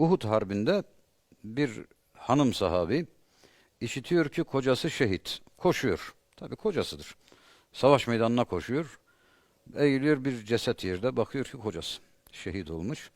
Uhud Harbi'nde bir hanım sahabi işitiyor ki kocası şehit. Koşuyor. Tabi kocasıdır. Savaş meydanına koşuyor. Eğiliyor bir ceset yerde. Bakıyor ki kocası şehit olmuş.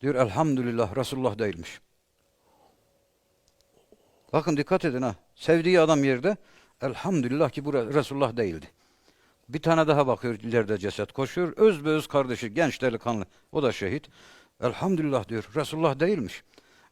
Diyor elhamdülillah Resulullah değilmiş. Bakın dikkat edin ha. Sevdiği adam yerde elhamdülillah ki bu Re- Resulullah değildi. Bir tane daha bakıyor ileride ceset koşuyor. Öz be öz kardeşi genç delikanlı. O da şehit. Elhamdülillah diyor. Resulullah değilmiş.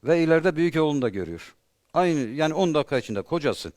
Ve ileride büyük oğlunu da görüyor. Aynı yani 10 dakika içinde kocası,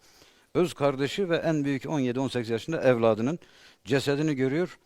öz kardeşi ve en büyük 17-18 yaşında evladının cesedini görüyor.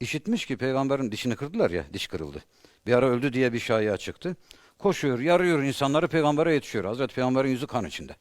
İşitmiş ki peygamberin dişini kırdılar ya, diş kırıldı. Bir ara öldü diye bir şaya çıktı. Koşuyor, yarıyor insanları peygambere yetişiyor. Hazreti Peygamber'in yüzü kan içinde.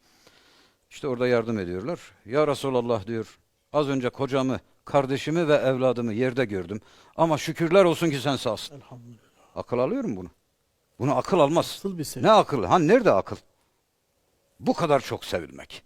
İşte orada yardım ediyorlar. Ya Resulallah diyor. Az önce kocamı, kardeşimi ve evladımı yerde gördüm. Ama şükürler olsun ki sen sağsın. Elhamdülillah. Akıl alıyor mu bunu? Bunu akıl almaz. Nasıl bir sevgi? Ne akıl? Ha nerede akıl? Bu kadar çok sevilmek.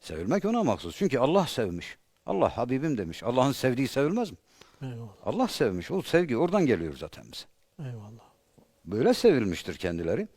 Sevilmek ona mahsus. Çünkü Allah sevmiş. Allah Habibim demiş. Allah'ın sevdiği sevilmez mi? Eyvallah. Allah sevmiş. O sevgi oradan geliyor zaten bize. Eyvallah. Böyle sevilmiştir kendileri.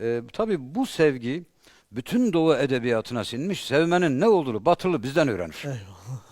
Ee, tabii bu sevgi bütün Doğu edebiyatına sinmiş. Sevmenin ne olduğunu batılı bizden öğrenir. Eyvallah.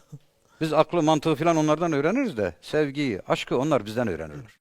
Biz aklı mantığı falan onlardan öğreniriz de sevgiyi, aşkı onlar bizden öğrenirler.